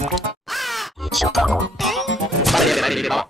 一緒。て。